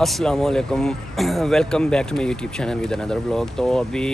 अस्सलाम वालेकुम welcome back to my YouTube channel with another blog. तो अभी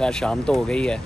यार शाम तो हो गई है।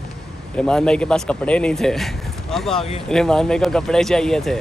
रहमान भाई के पास कपड़े नहीं थे। अब आ गए। रहमान भाई को कपड़े चाहिए थे।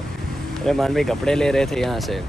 रहमान भाई कपड़े ले रहे थे यहाँ से।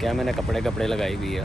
क्या मैंने कपड़े कपड़े लगाई भी है?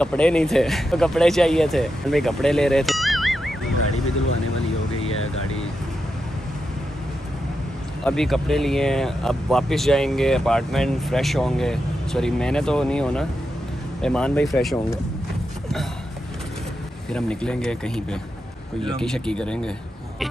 कपड़े नहीं थे। तो कपड़े चाहिए थे। रहमान भाई कपड़े ले रहे थे। गाड़ी भी धुलवाने वाली हो गई है गाड़ी। अभी कपड़े लिए हैं। अब वापस जाएँगे अपार्टमेंट फ्रेश होंगे। सॉरी मैंने तो नहीं होना रहमान भाई फ्रेश होंगे। फिर हम निकलेंगे कहीं पे। कोई यकी शकी करेंगे?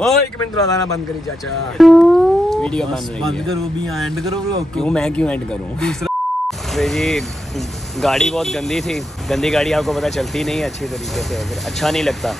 ओए एक मिनट रोलाना बंद करी चाचा। वीडियो बंद करो भी एंड करो क्यों मैं क्यों एंड करूँ? दूसरा जी गाड़ी बहुत गंदी थी। गंदी गाड़ी आपको पता चलती नहीं अच्छी तरीके से फिर अच्छा नहीं लगता।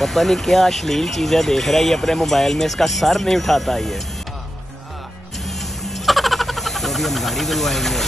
पता नहीं क्या अश्लील चीज़ें देख रहा है ये अपने मोबाइल में इसका सर नहीं उठाता ये। अभी हम गाड़ी धुलवाएँगे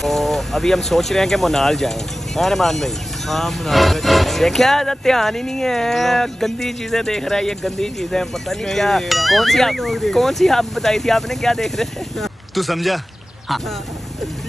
तो अभी हम सोच रहे हैं कि मोनाल जाएँ। है रमान भाई? हाँ मुनाफा देखा है ध्यान ही नहीं है? गंदी चीज़ें देख रहा है ये गंदी चीज़ें पता नहीं क्या। कौन सी आप कौन सी आप बताई थी? आपने क्या देख रहे थे तू समझा?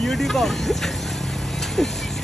यूट्यूब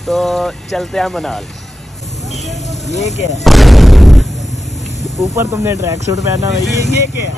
तो चलते हैं मनाल। ये क्या है? ऊपर तुमने ट्रैक सूट पहना भाई ये ये क्या है?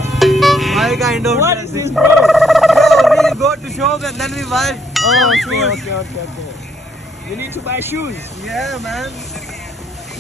My kind of go to shop and then we buy. Oh, okay, okay, okay, okay. You need to buy shoes. yeah man.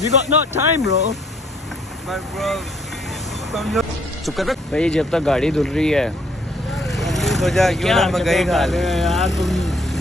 You got no time, bro. but bro. तुम लोग भाई जब तक गाड़ी धुल रही है। सोचा क्यों ना मैं गई खा ले? यार? तुम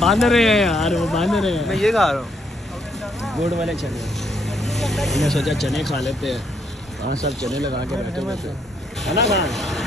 बाँध रहे हैं यार वो बाँध रहे मैं ये खा रहा हूँ। गुड़ वाले चने। मैंने सोचा चने खा लेते हैं। हाँ सब चने लगा के बैठे हुए थे। है ना खान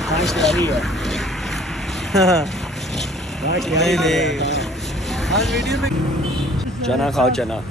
खान। तैयारी है चना खाओ चना।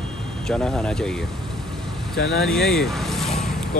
चना खाना चाहिए। चना नहीं है ये।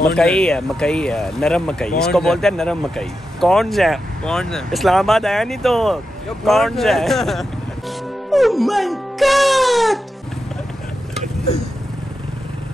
मकई है? मकई है नरम मकई। कौन इसको बोलते हैं नरम मकई। कौन है। कौन है। इस्लामाबाद आया नहीं तो कौन है?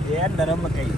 ये है नरम मकई।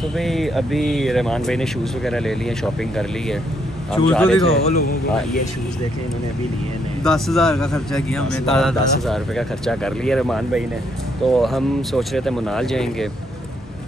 तो भाई अभी रहमान भाई ने शूज़ वगैरह ले लिए शॉपिंग कर ली है। शूज़ तो दिखाओ लोगों को। हाँ ये शूज़ देखे इन्होंने अभी लिए हैं दस हज़ार का खर्चा किया हमने ताज़ा दस हज़ार रुपये का खर्चा कर लिया रहमान भाई ने। तो हम सोच रहे थे मनाल जाएँगे।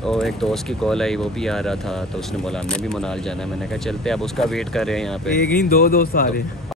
और एक दोस्त की कॉल आई वो भी आ रहा था तो उसने बोला हमने भी मनाल जाना है। मैंने कहा चलते अब उसका वेट कर रहे हैं यहाँ पे। एक ही दो दोस्त आ रहे हैं।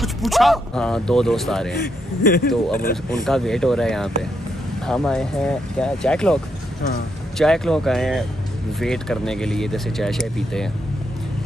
कुछ पूछा? हाँ दो दोस्त आ रहे हैं। तो अब उनका वेट हो रहा है यहाँ पे। हम आए हैं क्या चाय क्लॉक हाँ। चाय क्लॉक आए हैं वेट करने के लिए जैसे चाय शाय पीते हैं।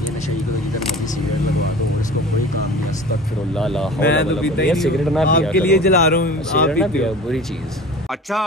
ये नशा ही इधर मुझे सिगरेट लगवा दो इसको कोई काम नहीं अस्तगफिरुल्लाह ला मैं तो पीता ही सिगरेट ना पिया आपके लिए जला रहा हूँ आप सिगरेट ना पिया बुरी चीज़ अच्छा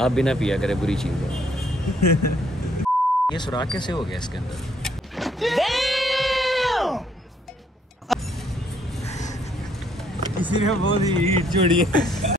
आप भी पिया करे बुरी चीज़ है ये सुराख कैसे हो गया इसके अंदर किसी ने बहुत ही हीट छोड़ी है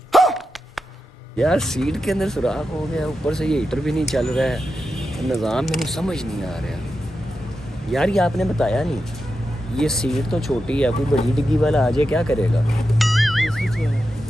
यार सीट के अंदर सुराख हो गया ऊपर से ये हीटर भी नहीं चल रहा है निज़ाम में समझ नहीं आ रहा। यार ये आपने बताया नहीं। ये सीट तो छोटी है कोई बड़ी डिग्गी वाला आ जाए क्या करेगा?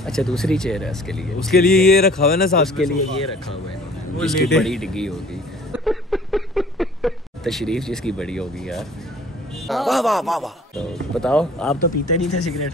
अच्छा दूसरी चेयर है इसके लिए। उसके लिए ये रखा हुआ है ना साथ उसके लिए ये रखा हुआ है जिसकी बड़ी डिग्गी होगी। तशरीफ़ जिसकी बड़ी होगी यार। वाह वाह वाह वाह तो बताओ आप तो पीते नहीं थे सिगरेट?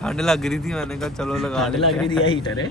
ठंड लग रही थी मैंने कहा चलो लगा लग लेते भी हैं। दिया हीटर है।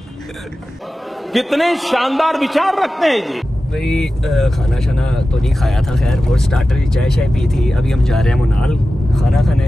कितने शानदार विचार रखते हैं जी। भाई खाना शाना तो नहीं खाया था, खैर, और स्टार्टर की चाय शाय पी थी। अभी हम जा रहे हैं मुनाल खाना खाने।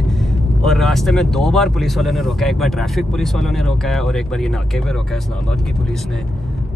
और रास्ते में दो बार पुलिस वालों ने रोका है। एक बार ट्रैफ़िक पुलिस वालों ने रोका है और एक बार ये नाके पे रोका है, इस्लामाबाद की पुलिस ने।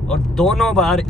और दोनों बार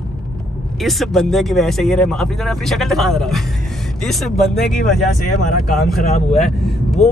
इस बंदे की वजह से ये अपनी तरह अपनी शक्ल दिखा रहा इस बंदे की वजह से हमारा काम खराब हुआ है। वो,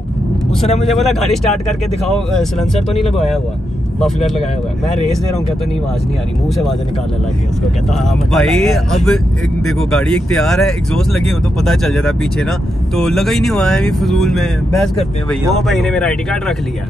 उसने मुझे बोला, गाड़ी स्टार्ट करके दिखाओ सिलेंसर तो नहीं लगवाया हुआ? मफलर लगाया हुआ है। मैं रेस दे रहा हूँ कहता नहीं आवाज़ नहीं आ रही। मुँह से आवाज़ निकालने लग उसको। कहता हाँ भाई अब एक देखो गाड़ी एक तैयार है एग्जॉस्ट लगे हो तो पता चल जाता है पीछे ना। तो लगा ही नहीं हुआ है फजूल में बहस करते हैं भैया। वो भाई ने मेरा आईडी कार्ड रख लिया।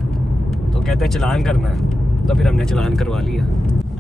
तो कहते हैं चलान करना है। तो फिर हमने चलान करवा लिया।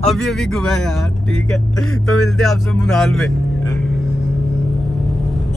अभी अभी घुमा यार ठीक है। तो मिलते हैं आपसे मुनाल में।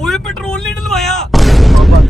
ओए पेट्रोल नहीं डलवाया।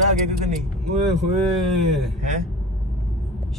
आगे तो नहीं। ओए होए। है?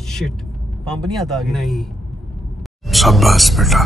शिट पंप नहीं आता आगे? नहीं। शाबाश बेटा।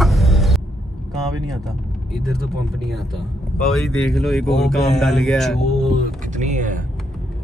कहाँ भी नहीं आता? इधर तो पंप नहीं आता। भाई देख लो एक और काम डल गया। है जो कितनी है?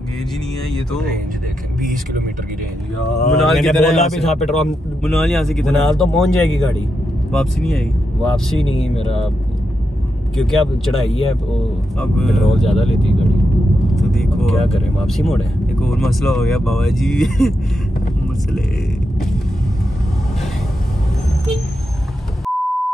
गेज ही नहीं है ये तो। रेंज देखें 20 किलोमीटर की रेंज। मनाल कितना है बोला यहाँ भी? था पेट्रोल मनाल यहाँ से कितना? मनाल तो पहुँच जाएगी गाड़ी। वापसी नहीं आएगी वापसी नहीं मेरा। क्योंकि अब चढ़ाई है वो अब- पेट्रोल ज़्यादा लेती है गाड़ी। तो देखो क्या करें वापसी मोड़ है। एक और मसला हो गया बाबा जी। मसले।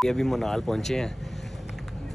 ये अभी मनाल पहुंचे हैं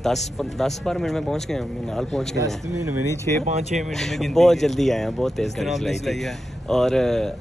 दस दस बारह मिनट में पहुंच गए हैं मनाल पहुंच गए दस हैं मिनट में नहीं छः पाँच छः मिनट में गिनती बहुत है। जल्दी आए हैं बहुत तेज इतना गाड़ी चलाई पुलिस लाई थी है। और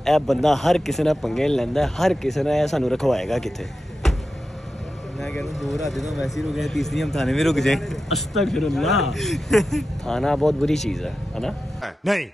ਇਹ ਬੰਦਾ ਹਰ ਕਿਸੇ ਨਾਲ ਪੰਗੇ ਲੈਂਦਾ ਹੈ, ਹਰ ਕਿਸੇ ਨੇ ਇਹ ਸਾਨੂੰ ਰਖਵਾਏਗਾ ਕਿੱਥੇ मैं कह रहा हूँ दो रातें तो हम वैसे ही रुक गए तीसरी हम थाने में रुक जाए अस्तगफिरुल्लाह थाना बहुत बुरी चीज है है ना नहीं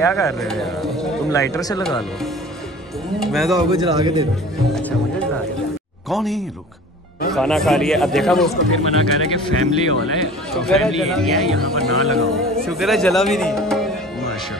क्या कर रहे हो यार? तुम लाइटर से लगा लो। मैं तो आपको जला के दे दूँ। अच्छा मुझे लगा दो। कौन है ये लोग? खाना खा लिया अब देखा वो? उसको फिर मना कर रहा है कि फैमिली हॉल है। तो फैमिली एरिया है यहाँ पर ना लगाओ। शुक्र है जला भी नहीं। माशा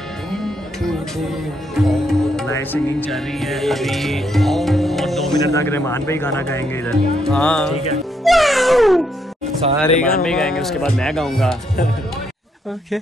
लाइव सिंगिंग चल रही है। अभी और दो मिनट तक रहमान भाई गाना गाएँगे इधर। हाँ। ठीक है। सारे रहमान भाई गाएँगे उसके बाद मैं गाऊँगा। ओके।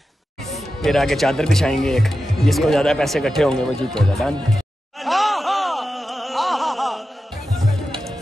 फिर आगे चादर बिछाएँगे एक। जिसको ज़्यादा पैसे इकट्ठे होंगे वो जीतेगा डन।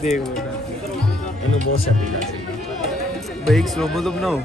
देख बहुत भाई एक स्लोमो तो बनाओ।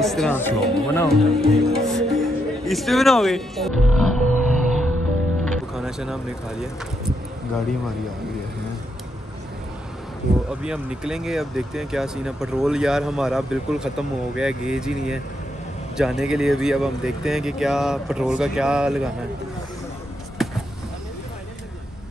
इस तरह। बनाओ। इस पे बनाओगे? खाना शाना हमने खा लिया। गाड़ी हमारी आ गई है। तो अभी हम निकलेंगे अब देखते हैं क्या सीन है। पेट्रोल यार हमारा बिल्कुल ख़त्म हो गया है गेज ही नहीं है। जाने के लिए भी अब हम देखते हैं कि क्या पेट्रोल का क्या लगाना है।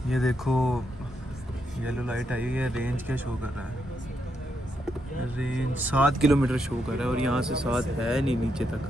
ये देखो येलो लाइट आई है रेंज क्या शो कर रहा है? रेंज सात किलोमीटर शो कर रहा है और यहाँ से सात है नहीं, नीचे तक।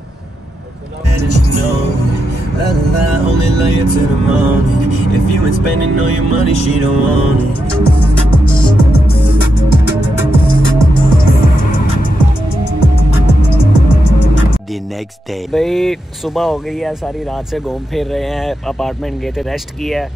Next day. भाई सुबह हो गई है सारी रात से घूम फिर रहे हैं अपार्टमेंट गए थे रेस्ट किया है।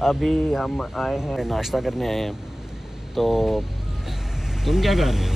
अभी हम आए हैं नाश्ता करने आए हैं। तो तुम क्या कर रहे हो?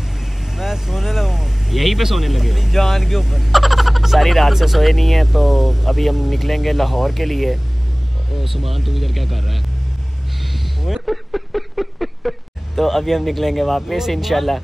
मैं सोने लगा। हूँ यहीं पे सोने लगे जान के ऊपर। सारी रात से सोए नहीं है तो अभी हम निकलेंगे लाहौर के लिए। ओ, सुमान तू इधर क्या कर रहा है? तो अभी हम निकलेंगे वापस इंशाल्लाह। अ,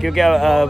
क्योंकि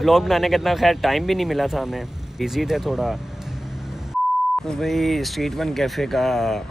व्लॉग बनाने का इतना खैर टाइम भी नहीं मिला था हमें। बिज़ी थे थोड़ा। तो भाई स्ट्रीट वन कैफ़े का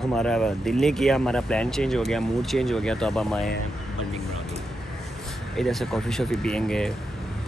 हमारा दिल नहीं किया हमारा प्लान चेंज हो गया मूड चेंज हो गया तो अब हम आए हैं बंडिंग ब्राउनी इधर से कॉफ़ी शॉफ़ी पियेंगे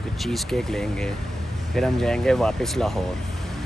कुछ चीज़ केक लेंगे फिर हम जाएँगे वापस लाहौर।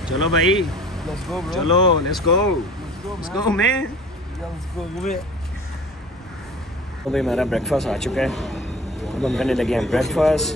चलो भाई। चलो let's go let's go man तो भाई हमारा ब्रेकफास्ट आ चुका है। अब हम करने लगे हैं ब्रेकफास्ट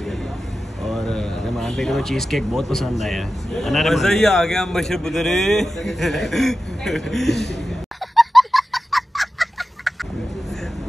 और रहमान भाई को तो चीज़ केक बहुत पसंद आया है है ना रहमान मजा ही आ गया हम बशर बुदरे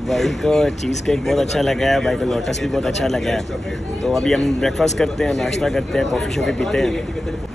भाई को चीज़ केक बहुत अच्छा लगा है भाई को लोटस भी बहुत अच्छा लगा है तो अभी हम ब्रेकफास्ट करते हैं नाश्ता करते हैं कॉफ़ी शॉफ़ी पीते हैं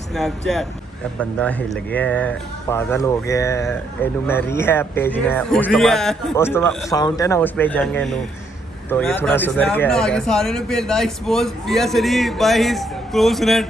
स्नैपचैट ਬੰਦਾ ਹਿੱਲ ਗਿਆ ਹੈ ਪਾਗਲ ਹੋ ਗਿਆ ਹੈ ਇਹਨੂੰ ਮੈਂ ਰੀਹੈਬ ਭੇਜਣਾ ਹੈ ਉਸ ਤੋਂ ਬਾਅਦ ਉਸ ਤੋਂ ਬਾਅਦ ਫਾਊਂਟੇਨ ਹਾਊਸ ਭੇਜਾਂਗੇ ਇਹਨੂੰ तो ये थोड़ा सुधर के आएगा। सारे ने भेजना एक्सपोज पिया सरी बाय हिज क्लोज फ्रेंड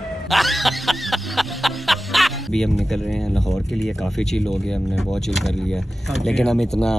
अभी हम निकल रहे हैं लाहौर के लिए काफ़ी चिल हो गया हमने बहुत चिल कर लिया लेकिन हम इतना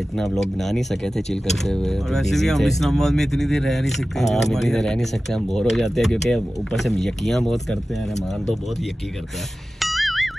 इतना व्लॉग बना नहीं सके थे चिल करते हुए और तो वैसे भी हम। इस्लामाबाद में इतनी देर रह नहीं सकते हाँ हम इतनी देर रह नहीं सकते हम बोर हो जाते हैं क्योंकि ऊपर से हम यकियाँ बहुत करते हैं रहमान तो बहुत यकी करता है।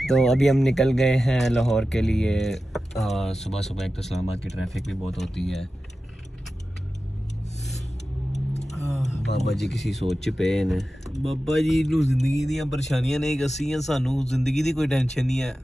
तो अभी हम निकल गए हैं लाहौर के लिए। सुबह सुबह एक तो इस्लामाबाद की ट्रैफ़िक भी बहुत होती है। ਬਾਬਾ ਜੀ ਕਿਸੇ ਸੋਚ ਚ ਪਏ ਨੇ ਬਾਬਾ ਜੀ ਨੂੰ ਜ਼ਿੰਦਗੀ ਦੀਆਂ ਪਰੇਸ਼ਾਨੀਆਂ ਨਹੀਂ ਕਸੀਆਂ ਸਾਨੂੰ ਜ਼ਿੰਦਗੀ ਦੀ ਕੋਈ टेंशन नहीं है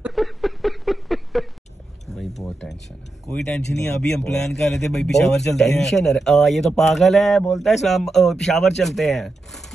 भाई बहुत टेंशन है कोई टेंशन नहीं है अभी हम प्लान कर रहे थे भाई पिशावर चलते हैं टेंशन है आ, ये तो पागल है बोलता है इस्लाम ओ, पिशावर चलते हैं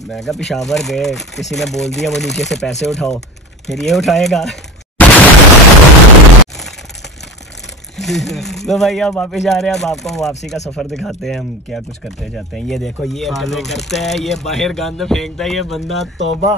मैं कहा पिशावर गए किसी ने बोल दिया वो नीचे से पैसे उठाओ फिर ये उठाएगा तो भाई अब वापस जा रहे हैं अब आपको वापसी का सफ़र दिखाते हैं हम क्या कुछ करते जाते हैं। ये देखो ये हरकतें करते हैं ये बाहर गंद फेंकता है ये बंदा तोबा।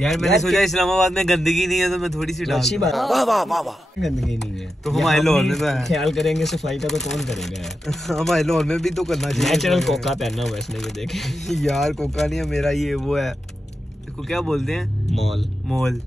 यार मैंने सोचा इस्लामाबाद में गंदगी नहीं है तो मैं थोड़ी सी डाल अच्छी बात वाह वाह वाह वाह। गंदगी नहीं है। तो हमारे लाहौर में तो है। ख्याल करेंगे सफ़ाई का तो कौन करेगा यार? हमारे लाहौर में भी तो करना चाहिए। नेचुरल कोका पहनना हुआ इसने ये देखे। यार कोका नहीं है मेरा ये वो है। इसको क्या बोलते हैं? मॉल। मॉल।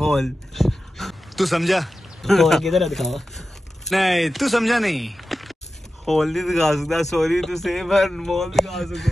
हॉल। तू समझा? मॉल किधर है दिखाओ। नहीं तू समझा नहीं। हॉल नहीं दिखा सकता सॉरी टू से पर मॉल दिखा सकता।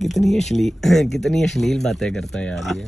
कितनी अश्लील कितनी अश्लील बातें करता है यार ये।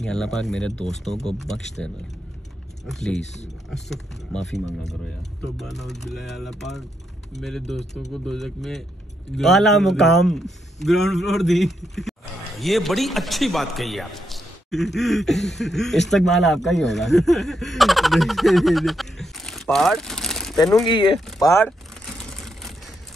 ये अल्लाह पाक मेरे दोस्तों को बख्श देना प्लीज़ माफ़ी मांगा करो यार। तो अल्लाह पाक मेरे दोस्तों को दोजक में आला मुकाम। ग्राउंड फ्लोर दी। ये बड़ी अच्छी बात कही आप इस्तकबाल आपका ही होगा। पहाड़? पहनूँगी ये पहाड़?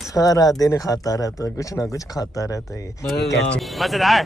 सारा दिन खाता रहता है कुछ ना कुछ खाता रहता है हाँ। मज़ेदार।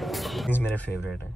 मेरे फेवरेट तो है।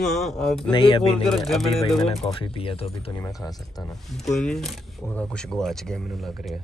ना नहीं अभी नहीं अभी भाई मैंने कॉफ़ी तो अभी तो नहीं मैं खा सकता ना। कोई नहीं। कुछ गवाच गया मेनू लग रहा है।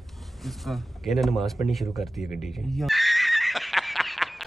नमाज़ पढ़नी शुरू करती है गड्डी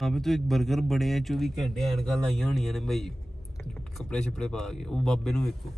अभी तो एक बर्गर बड़े हैं चौबीस घंटे एनका लाइया होनी भाई। कपड़े शपड़े पा के वो बाबे नु देखो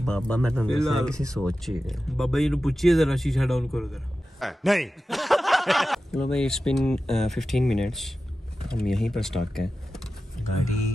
ਬਾਬਾ ਮੈਂ ਤੁਹਾਨੂੰ ਦੱਸਿਆ ਫਿਲਹਾਲ- ਕਿਸੇ ਸੋਚ 'ਚ ਹੀ ਹੈ बाबा जी ने पूछिए जरा शीशा डाउन करो जरा नहीं चलो भाई इट्स बिन फिफ्टीन मिनट्स हम यहीं पर स्टॉक हैं गाड़ी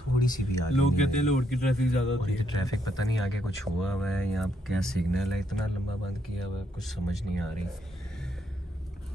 थोड़ी सी भी आगे लोग नहीं कहते हैं लाहौर की ट्रैफिक ज्यादा और होती ये है ट्रैफिक पता नहीं आगे कुछ हुआ हुआ है यहाँ क्या सिग्नल है इतना लंबा बंद किया हुआ है कुछ समझ नहीं आ रही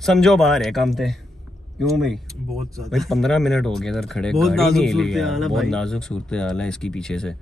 समझो बाहर है काम थे क्यों भाई? बहुत ज़्यादा। भाई पंद्रह मिनट हो गए इधर खड़े बहुत नाजुक है बहुत नाजुक सूरत हाल है इसकी पीछे से।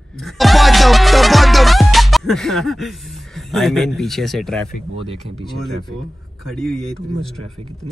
आई मीन पीछे से ट्रैफ़िक वो देखें पीछे वो देखो ट्रैफ़िक खड़ी हुई है इतनी मच ट्रैफ़िक इतनी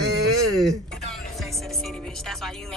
you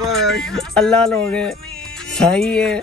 mad. अल्लाह लोग है। साई है।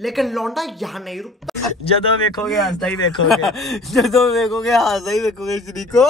लेकिन लौंडा यहाँ नहीं रुकता ਜਦੋਂ ਵੇਖੋਗੇ ਹੱਸਦਾ ਹੀ ਵੇਖੋਗੇ ਜਦੋਂ ਵੇਖੋਗੇ ਹਾਸਾ ਹੀ ਵੇਖੋਗੇ ਸ਼ਰੀਕੋ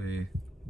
ओए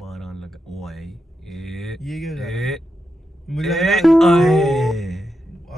बाहर आने लगा ओ आए ये ये क्या कर रहा ए, मुझे लग ए, रहा है आए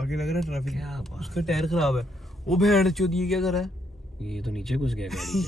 आगे लग रहा है ट्रैफिक क्या बात उसका टायर खराब है वो भेड़ चोदी ये क्या कर रहा है ये तो नीचे घुस गया गाड़ी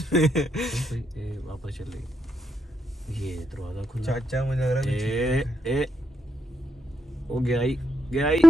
से। ए, वापस चल रही ये दरवाजा खुला चाचा मुझे लग रहा है ए ए ओ गया ही गया ही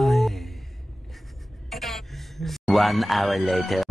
आए। One hour later.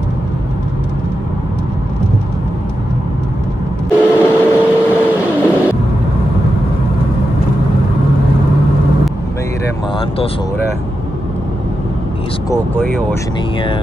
भाई रहमान तो सो रहा है। इसको कोई होश नहीं है।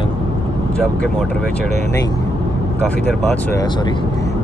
जब के मोटरवे चढ़े हैं। नहीं काफ़ी देर बाद सोया है सॉरी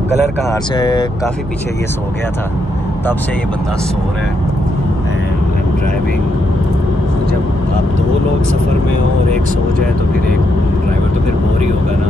कलर का हार से काफ़ी पीछे ये सो गया था। तब से ये बंदा सो रहा है। ड्राइविंग जब आप दो लोग सफ़र में हो और एक सो जाए तो फिर एक ड्राइवर तो फिर बोर ही होगा ना।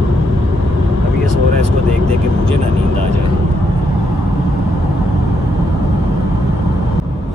अब ये सो रहा है, इसको देख देख के मुझे ना नींद आ जाए।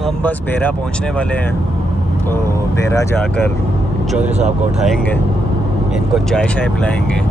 हम बस बेरा पहुँचने वाले हैं तो बेरा जाकर चौधरी साहब को उठाएँगे, इनको चाय शाय पिलाएँगे।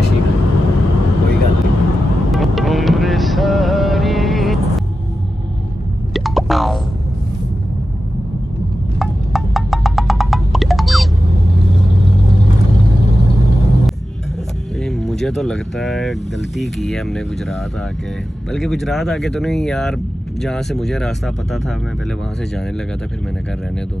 तो लगता है गलती की है हमने गुजरात आके। बल्कि गुजरात आके तो नहीं यार जहाँ से मुझे रास्ता पता था मैं पहले वहाँ से जाने लगा था फिर मैंने कहा रहने दो।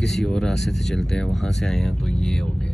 किसी और रास्ते से चलते हैं वहाँ से आए हैं तो ये हो गया।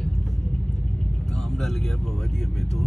काम डल गया बाबा जी हमें तो।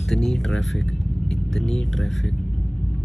इतनी ट्रैफ़िक इतनी ट्रैफ़िक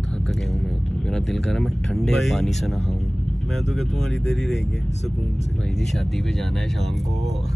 थक गया हूँ मैं तो। मेरा दिल कर रहा है मैं ठंडे पानी से नहाऊं। मैं तो कहता हूँ इधर ही रहेंगे सुकून से। भाई जी शादी पे जाना है शाम को।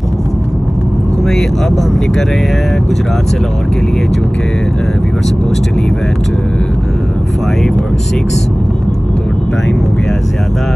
तो भाई अब हम निकल रहे हैं गुजरात से लाहौर के लिए जो कि we were supposed to leave at five और सिक्स टाइम हो गया ज़्यादा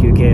क्योंकि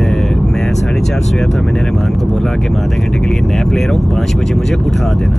मैं साढ़े चार सोया था मैंने रहमान को बोला कि मैं आधे घंटे के लिए नैप ले रहा हूँ पाँच बजे मुझे उठा देना।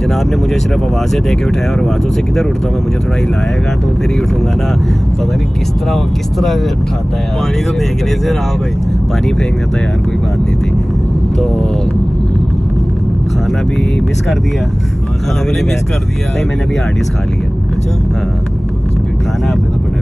जनाब ने मुझे सिर्फ़ आवाज़ें दे के उठाया और आवाज़ों से किधर उठता हूँ मैं मुझे थोड़ा हिलाएगा तो फिर ही उठूँगा ना। पता नहीं किस तरह किस तरह उठाता है पानी तो फेंकने से रहा भाई। पानी फेंक देता यार कोई बात नहीं थी। तो खाना भी मिस कर दिया। खाना भी खाया। कर दिया। नहीं मैंने अभी आर्टिस खा लिया अच्छा। हाँ। खाना आपने तो पड़ा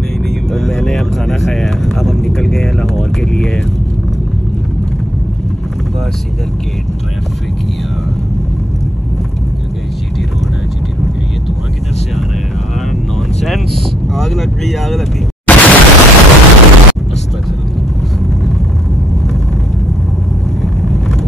नहीं नहीं तो मैंने अब खाना खाया है। अब हम निकल गए हैं लाहौर के लिए। बस इधर के ट्रैफ़िक यार। क्योंकि जीटी रोड है जीटी रोड। है ये धुआँ किधर से आ रहा है यार? नॉनसेंस आग लग गई आग लग गई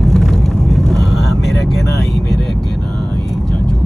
हाँ, मेरे अगे ना आई मेरे अगे ना आई चाचू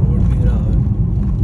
रोड भी खराब है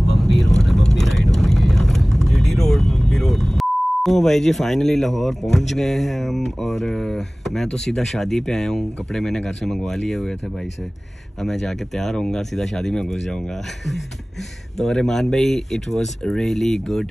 बम्बी रोड है बम्बी राइड हो रही है यहाँ पे जेडी रोड बी रोड तो भाई जी फाइनली लाहौर पहुँच गए हैं हम और मैं तो सीधा शादी पे आया हूँ। कपड़े मैंने घर से मंगवा लिए हुए थे भाई से। अब मैं जाके तैयार होऊँगा सीधा शादी में घुस जाऊँगा। तो रेमान भाई it was really good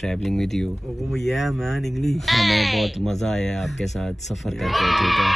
travelling with you yeah man हमें बहुत मज़ा आया आपके साथ सफ़र करके ठीक है?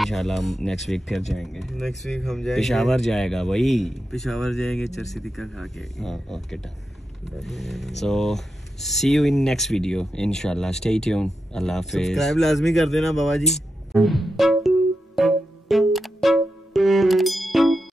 इंशाल्लाह नेक्स्ट वीक फिर जाएँगे। नेक्स्ट वीक हम जाएँगे। पेशावर जाएगा भाई पेशावर जाएँगे चरसी टिक्का खा के। हाँ okay done so see you in next video इनशाला स्टे ट्यून अल्लाह सब्सक्राइब लाजमी कर देना बाबा जी